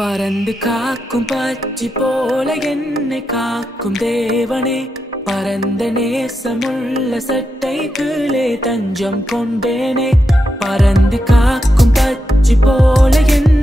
பறந்து காக்கும் பச்சி போல என்னை காக்கும் தேவனே. பரந்த நேசமுள்ள சட்டைக்குள்ளே தஞ்சம் கொண்டேனே. பறந்து காக்கும் பச்சி போல என்னை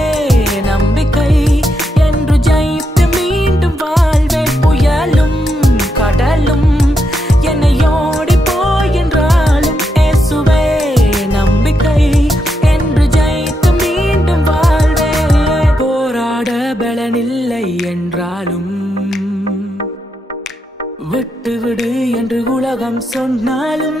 என்று உலகம் சொன்னாலும்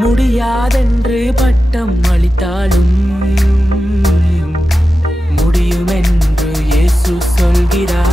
முடியாதென்று பட்டம் அளித்தாலும் முடியும் என்று இயேசு சொல்கிறார்.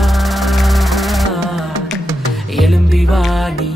எழும்பி வாணி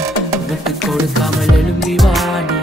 விட்டு கொடுக்காமல் எழும்பி வாணி.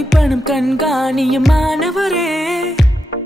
திரைப்படம் கண்காணியும் மாணவரே.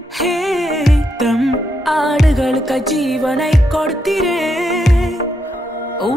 ஹே தம் ஆடுகளுக்கு ஜீவனை கொடுத்திரே. ஓ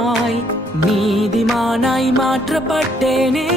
நீதிமானாய் நீதிமானாய் மாற்றப்பட்டேனே.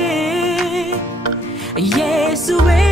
இயேசுவே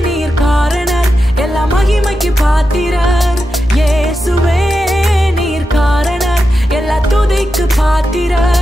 நீர் காரணர். எல்லா மகிமைக்கு பாத்திரர். இயேசுவே நீர் காரணர். எல்லா துதிக்கு பாத்திரர்.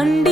one day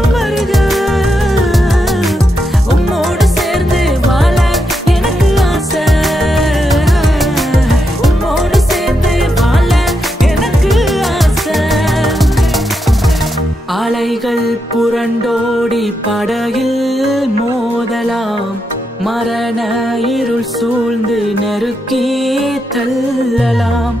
பண்டோடி படகில் மோதலாம். மரண இருள் சூழ்ந்து நெருக்கி தள்ளலாம்.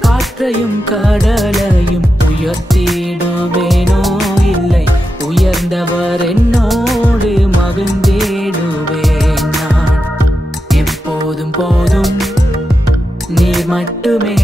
காற்றையும் கடலையும் உயர்த்திடுவேனோ இல்லை. உயர்ந்தவர் என்னோடு மகிழ்ந்திடுவேன் நான். எப்போதும் போதும் நீ மட்டுமே.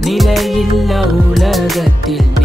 நிலையில்லா உலகத்தில்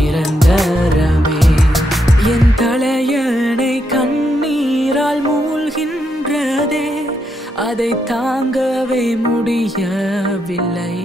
அதை தாங்கவே முடியவில்லை.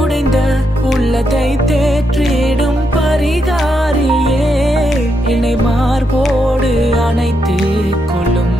உடைந்த உள்ளத்தை தேற்றிடும் பரிகாரியே என்னை மார்போடு அணைத்து கொள்ளும்.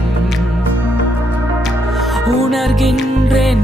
உணர்கின்றேன்